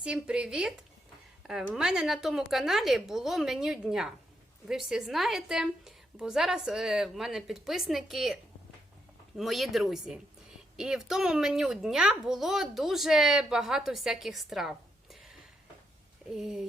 Всім привіт! Е, В мене на тому каналі було меню дня. Ви всі знаєте, бо зараз е, в мене підписники мої друзі. І в тому меню дня було дуже багато всяких страв.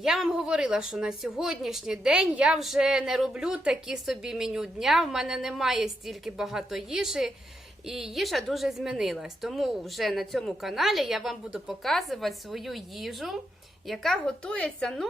Я вам говорила, що на сьогоднішній день я вже не роблю такі собі меню дня. В мене немає стільки багато їжі, і їжа дуже змінилась. Тому вже на цьому каналі я вам буду показувати свою їжу, яка готується, ну,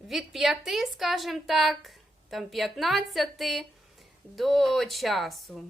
від 5, скажімо так, там 15 до часу.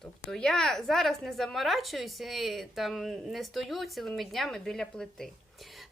Тобто я зараз не заморачуюсь і там не стою цілими днями біля плити.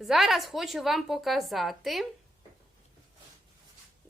Зараз хочу вам показати,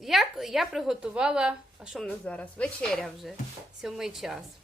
як я приготувала. А що в нас зараз? Вечеря вже, сьомий час.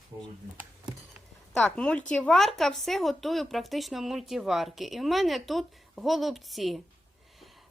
Так, мультиварка, все готую практично в мультиварки. І в мене тут голубці.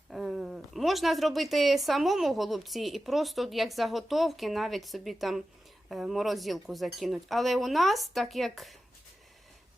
Е, можна зробити самому голубці і просто як заготовки, навіть собі там е, морозилку закинуть. Але у нас, так як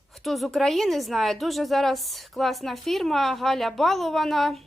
хто з України знає, дуже зараз класна фірма Галя Балована,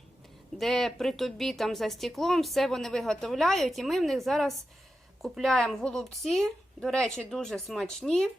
де при тобі там за стеклом все вони виготовляють. І ми в них зараз купляємо голубці. До речі, дуже смачні.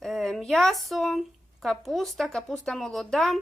Е, М'ясо, капуста, капуста молода.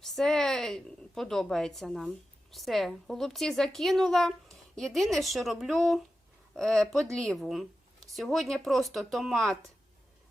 Все подобається нам. Все, голубці закинула. Єдине, що роблю е, подліву. Сьогодні просто томат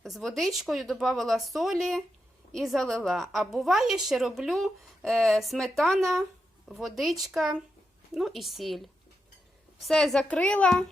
з водичкою, додавала солі і залила. А буває, ще роблю е, сметана, водичка, ну і сіль. Все закрила.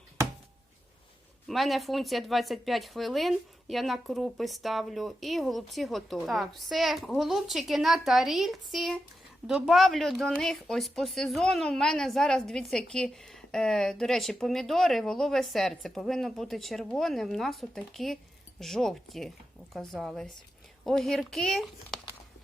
У мене функція 25 хвилин. Я на крупи ставлю і голубці готові. Так, все, голубчики на тарільці. Добавлю до них ось по сезону. У мене зараз, дивіться, які, е, до речі, помідори, волове серце. Повинно бути червоне. В нас отакі жовті оказались. Огірки,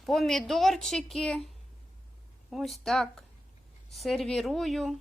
помідорчики. Ось так. Сервірую.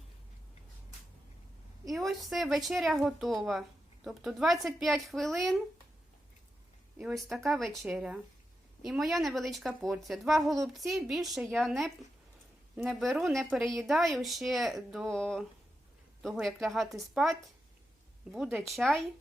І ось все, вечеря готова. Тобто 25 хвилин. І ось така вечеря. І моя невеличка порція. Два голубці більше я не, не беру, не переїдаю ще до того, як лягати спати. Буде чай,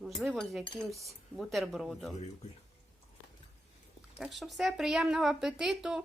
можливо, з якимсь бутербродом. Так що все, приємного апетиту.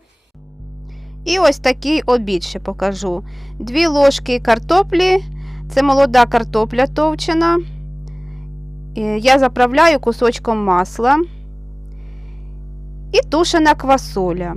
І ось такий обід ще покажу. Дві ложки картоплі. Це молода картопля товчена. Е, Я заправляю кусочком масла. І тушена квасоля.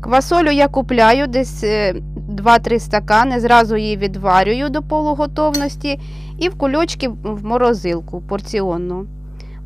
Квасолю я купляю десь е, 2-3 стакани, зразу її відварюю до полуготовності і в кульочки в морозилку порціонну.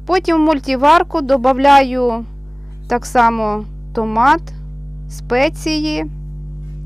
Потім в мультиварку додаю так само томат, спеції.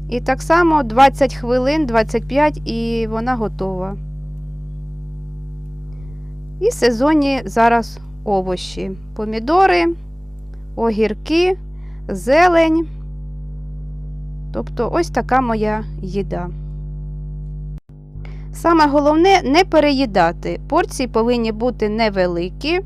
І так само 20 хвилин, 25 і вона готова. І сезонні зараз овочі. Помідори, огірки, зелень. Тобто ось така моя їда. Саме головне не переїдати. Порції повинні бути невеликі.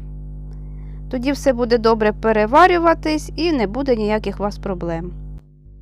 Тоді все буде добре переварюватись і не буде ніяких вас проблем.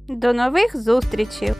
До нових зустрічей!